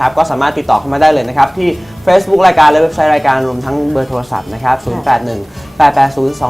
ครับก็สามารถติดต่อเข้ามาได้เลยนะครับ ที่ Facebook รายการและเว็บไซต์รายการรวมทั้งเบอร์โทรศัพท์นะครับ 081 880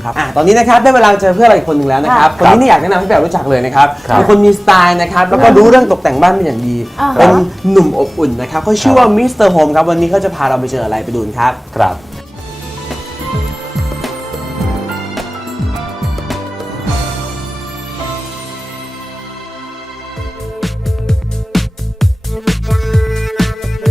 2230 ครับอะตอนนี้นะครับได้เวลาเจอเพื่อนเราอีกคนหนึ่งแล้วนะครับคนนี้เนี่ยอยากแนะนำให้แบบรู้จักเลยนะครับครับ เป็นคนมีสไตล์นะครับแล้วก็รู้เรื่องตกแต่งบ้านเป็นอย่างดี อ่าฮะเป็นหนุ่มอบอุ่นนะครับเขาชื่อว่ามิสเตอร์โฮมครับวันนี้เขาจะพาเราไปเจออะไรไปดูกันครับ ครับ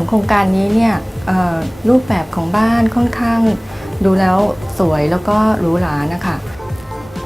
ของโครงการนี้เนี่ยรูปแบบของบ้านค่อนข้างดูแล้วสวยแล้วก็หรูหรานะคะ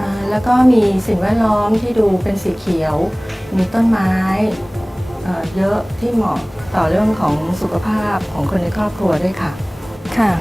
อ่าแล้วก็มีสิ่งแวดล้อมที่ดูเป็นสีเขียว มีต้นไม้เเยอะที่เหมาะต่อเรื่องของสุขภาพของคนในครอบครัวด้วยค่ะค่ะ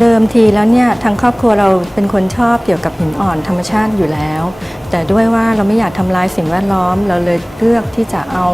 เดิมทีแล้วเนี่ยทางครอบครัวเราเป็นคนชอบเกี่ยวกับหินอ่อนธรรมชาติอยู่แล้ว แต่ด้วยว่าเราไม่อยากทำลายสิ่งแวดล้อม เราเลยเลือกที่จะเอา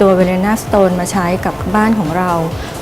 ตัวเวเลนาสโตนมาใช้กับบ้านของเรา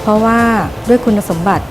เพราะว่าด้วยคุณสมบัติ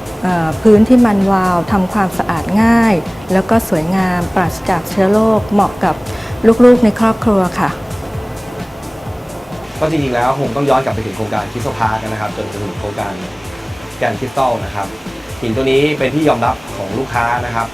พื้นที่มันวาวทำความสะอาดง่าย แล้วก็สวยงามปราศจากเชื้อโรคเหมาะกับลูกๆในครอบครัวค่ะก็จริงๆแล้วคงต้องย้อนกลับไปถึงโครงการคริสตัลพาร์คนะครับจนถึงโครงการแกนคริสตัลนะครับ หินตัวนี้เป็นที่ยอมรับของลูกค้านะครับ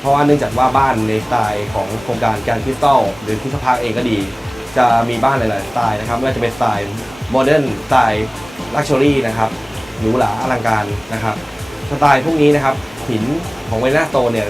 เพราะว่าเนื่องจากว่าบ้านในสไตล์ของโครงการแกรคริสตัลหรือคริสตัลพาเองก็ดี จะมีบ้านหลายๆสไตล์นะครับไม่ว่าจะเป็นสไตล์โมเดิร์นสไตล์ลักชัวรี่นะครับหรูหราอลังการนะครับสไตล์พวกนี้นะครับหินของเวน่าโตเนี่ย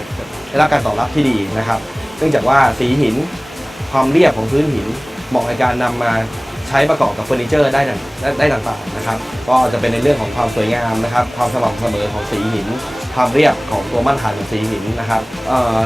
ได้รับการตอบรับที่ดีนะครับ เนื่องจากว่าสีหินความเรียบของพื้นหินเหมาะในการนำมา ใช้ประกอบกับเฟอร์นิเจอร์ได้ดังได้ต่างๆนะครับ ก็จะเป็นในเรื่องของความสวยงามนะครับ ความสม่ำเสมอของสีหิน ความเรียบของตัวมาตรฐานของสีหินนะครับ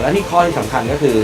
และที่ข้อที่สำคัญก็คือ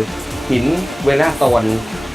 หินเวน่าโตน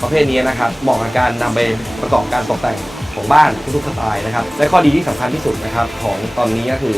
ประเภทนี้นะครับเหมาะกับการนำไปประกอบการตกแต่งของบ้านทุกๆสไตล์นะครับ และข้อดีที่สำคัญที่สุดนะครับของตอนนี้ก็คือ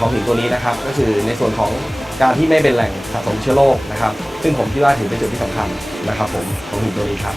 ของหินตัวนี้นะครับ ก็คือในส่วนของการที่ไม่เป็นแหล่งสะสมเชื้อโรคนะครับ ซึ่งผมคิดว่าถือเป็นจุดที่สำคัญนะครับ ผมของหินตัวนี้ครับ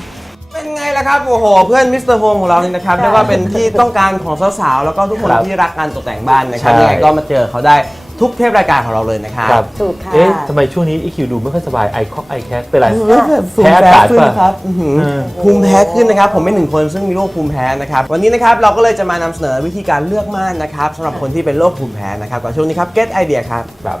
ไงล่ะครับ โอ้โห เพื่อนมิสเตอร์โฮมของเรานี่นะครับค่ะเรียกว่าเป็นที่ต้องการของสาวๆ แล้วก็ทุกคนครับที่รักการตกแต่งบ้านนะครับใช่ ยังไงก็มาเจอเขาได้ทุกเทปรายการของเราเลยนะครับครับ ถูกค่ะ เอ๊ะทำไมช่วงนี้อีคิวดูไม่ค่อยสบายไอคอกไอแคสเป็นไรเฮ้ยแบบภูมิแพ้แพ้อากาศขึ้นป่ะนะครับอื้อหือเออ ภูมิแพ้ขึ้นนะครับ ผมเป็นหนึ่งคนซึ่งมีโรคภูมิแพ้นะครับ วันนี้นะครับเราก็เลยจะมานำเสนอวิธีการเลือกม่านนะครับสำหรับคนที่เป็นโรคภูมิแพ้นะครับกับช่วงนี้ครับ get idea ครับแบบ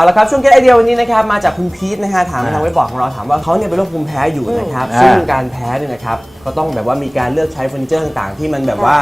เอาละครับช่วง get idea วันนี้นะครับมาจากคุณพีทนะฮะถามมาอ่าทางเว็บบอร์ดของเราถามว่าเขาเนี่ยเป็นโรคภูมิแพ้อยู่นะครับอืมซึ่งอ่าการแพ้เนี่ยนะครับก็ต้องแบบว่ามีการเลือกใช้เฟอร์นิเจอร์ต่างๆ ที่มันแบบว่า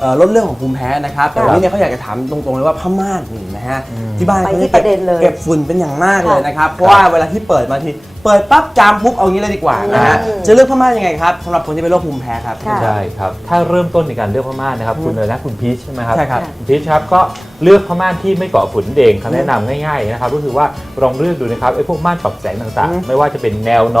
เอ่อลดเรื่องของภูมิแพ้นะครับแต่วันนี้เนี่ยเขาอยากจะถามตรงๆเลยว่าผ้าม่านนี่นะฮะที่บ้านไปเขาที่เนี่ยประเด็นเลย เก็บฝุ่นเป็นอย่างมากเลยนะครับเพราะว่าเวลาที่เปิดมาที เปิดปั๊บจามปุ๊บเอางี้เลยดีกว่านะฮะอืมจะเลือกผ้าม่านยังไงครับสำหรับคนที่เป็นโรคภูมิแพ้ครับ ค่ะ ใช่ครับ ถ้าเริ่มต้นในการเลือกผ้าม่านนะครับ คุณเลยนะคุณพีชใช่ไหมครับใช่ครับณพีชครับก็เลือกผ้าม่านที่ไม่ก่อฝุ่นนั่นเองคำแนะนำง่ายๆนะครับก็คือว่าลองเลือกดูนะครับไอ้พวกม่านปรับแสงต่างอืมๆ ไม่ว่าจะเป็นแนวน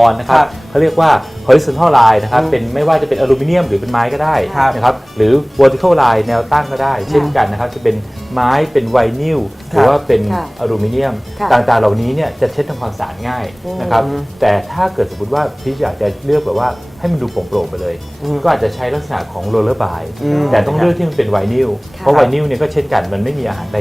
อนนะครับครับเขาเรียกว่า horizontal line นะครับอืมเป็นไม่ว่าจะเป็นอลูมิเนียมหรือเป็นไม้ก็ได้ครับนะครับหรือ vertical line แนวตั้งก็ได้ เช่นกันนะครับจะเป็นไม้เป็นไวนิล หรือว่าเป็นค่ะอลูมิเนียม ค่ะต่างๆ เหล่านี้เนี่ยจะเช็ดทำความสะอาดง่ายนะครับอืมแต่ถ้าเกิดสมมติว่าพี่อยากจะเลือกแบบว่า ให้มันดูโปร่งๆไปเลย อืมก็อาจจะใช้ลักษณะของโรลเลอร์บายอืม แต่ต้องเลือกที่มันเป็นไวนิลค่ะ เพราะไวนิลเนี่ยก็เช่นกันมันไม่มีอาหารได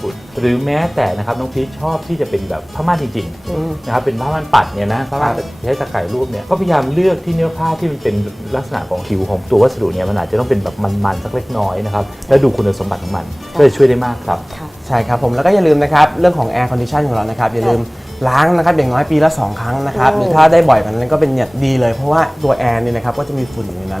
ฝุ่นหรือแม้แต่นะครับน้องพีชชอบที่จะเป็นแบบผ้าม่านจริงอืม ๆนะครับเป็นผ้าม่านปัดเนี่ยนะผ้าม่านครับใช้ตะไคร่รูปเนี่ยก็พยายามเลือกที่เนื้อผ้าที่มันเป็นลักษณะของผิวของตัววัสดุเนี่ยมันอาจจะต้องเป็นแบบมันๆสักเล็กน้อยนะครับแล้วดูคุณสมบัติของมันก็จะช่วยได้มากครับ ค่ะ ใช่ครับผมแล้วก็อย่าลืมนะครับ เรื่องของ Air Condition ของเรานะครับ อย่าลืม ล้างนะครับอย่างน้อยปีละ 2 ครั้งนะครับอืมหรือถ้าได้บ่อยกว่านั้นก็เป็นเนี่ยดีเลยเพราะว่าตัวแอร์เนี่ยนะครับก็จะมีฝุ่นอยู่ในนั้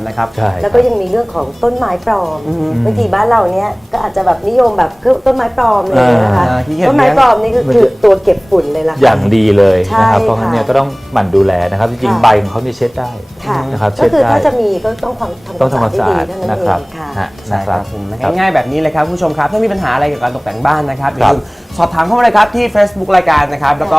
นนะครับ ใช่แล้วก็ยังมีเรื่องของต้นไม้ปลอมอืมบางทีบ้านเราเนี้ยก็อาจจะแบบนิยมแบบคือต้นไม้ปลอมเลยนะคะอ่าขี้เกียจ ต้นไม้ปลอมนี่ก็มันคือจะตัวเก็บฝุ่นเลยล่ะ อย่างดีเลยนะครับ ใช่เพราะฉะนั้นเนี่ยค่ะก็ต้องหมั่นดูแลนะครับ จริงค่ะๆใบของเขาเนี่ยเช็ดได้ค่ะนะครับก็คือเช็ดได้ถ้าจะมีก็ต้องความทำต้องทำความสะอาดให้ดีเท่านั้นนะเอครับงค่ะ ฮะใช่นะคครัรับบผมง่ายๆแบบนี้เลยครับผู้ชมครับถ้ามีปัญหาอะไรเกี่ยวกับการตกแต่งบ้านนะครับอย่าครับลืม สอบถามเข้ามาเลยครับที่ Facebook รายการนะครับแล้วก็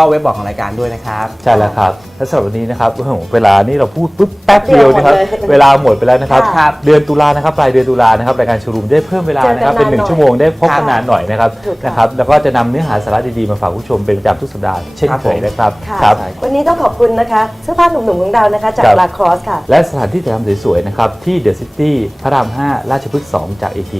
เว็บบอร์ดของรายการด้วยนะครับ ใช่แล้วครับและสำหรับวันนี้นะครับโอ้โหเวลานี่เราพูดปุ๊บแป๊บเดียวนะครับเดียวหมดเลยเวลาหมดไปแล้วนะครับค่ะเดือนตุลานะครับปลายเดือนตุลานะครับรายการชูรูมได้เพิ่มเวลานะครับเจอกันเป็นหนึ่งนานหน่อยชั่วโมงได้พบกันค่ะนานหน่อยนะครับถูกค่ะ นะครับแล้วก็จะนำเนื้อหาสาระดีๆมาฝากผู้ชมเป็นประจำทุกสัปดาห์เช่นครับเคยผมนะครับค่ะ ครับ วันนี้ต้องขอบคุณนะคะเสื้อผ้าหนุ่มๆของเรานะคะ จากครับ ลาครอสค่ะ และสถานที่ถ่ายทำสวยๆนะครับที่เดอะซิตี้พระราม 5 ราชพฤกษ์ 2 จากเอที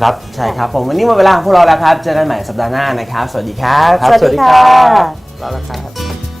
ครับ ใช่ครับผมวันนี้หมดเวลาของพวกเราแล้วครับเจอกันใหม่สัปดาห์หน้านะครับ สวัสดีครับครับ สวัสดีค่ะลาแล้วครับ